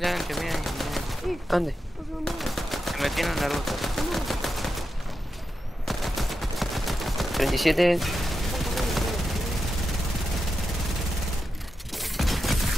La gente, miren. Eh, ¿Dónde? Se metieron en la ruta. No. 37.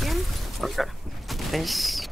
¿Quién? Acá. ¿Veis?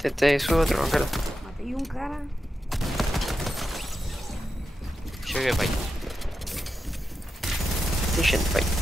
Te, te subo otro, acá. Maté un cara. Llegué para ahí. Estoy yendo para ahí.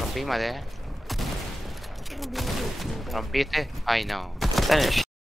Rompí, maté. Trompete? I know. Finish.